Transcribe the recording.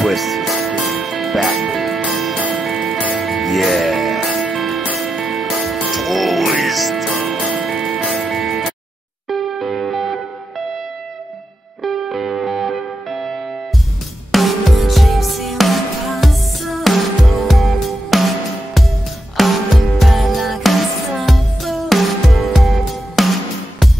twisted, back, Yeah. Holy.